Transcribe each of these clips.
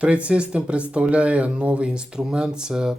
Trade System представляє новий інструмент, це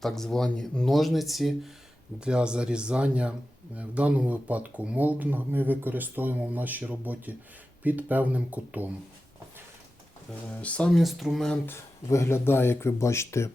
так звані ножниці для зарізання. Е, В даному випадку молдинг ми використовуємо в нашій роботі під певним кутом. Е, Сам інструмент виглядає, як ви бачите,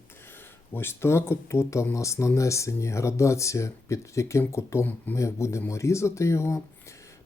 ось так. От тут у нас нанесені градація, під яким кутом ми будемо різати його,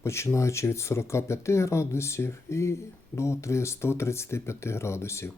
починаючи від 45 градусів і до 135 градусів.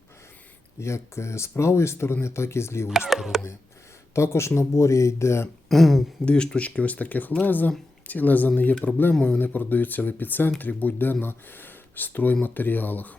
Як е, з правої сторони, так і з лівої сторони. Також в наборі йде дві штучки ось таких леза. Ці леза не є проблемою, вони продаються в епіцентрі, будь-де на стройматеріалах.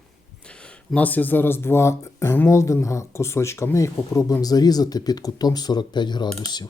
У нас є зараз два молдинга кусочка. Ми їх попробуємо зарізати під кутом 45 градусів.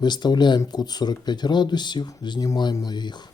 Виставляємо кут 45 градусів, знімаємо їх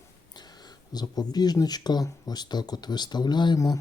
запобіжничка. Ось так от виставляємо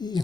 і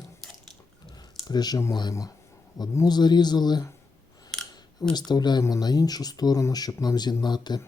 прижимаємо. Одну зарізали, виставляємо на іншу сторону, щоб нам з'єднати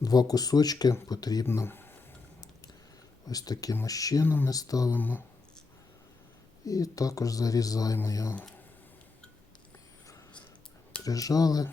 два кусочки потрібно. Ось таким чином ми ставимо. І також зарізаємо його. Прижали.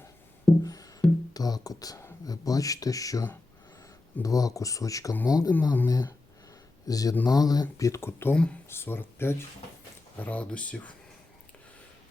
Так от, ви бачите, що два кусочка молдина ми з'єднали під кутом 45 градусів.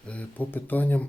Е, По питанням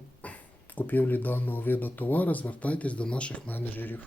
купівлі даного виду товару звертайтесь до наших менеджерів.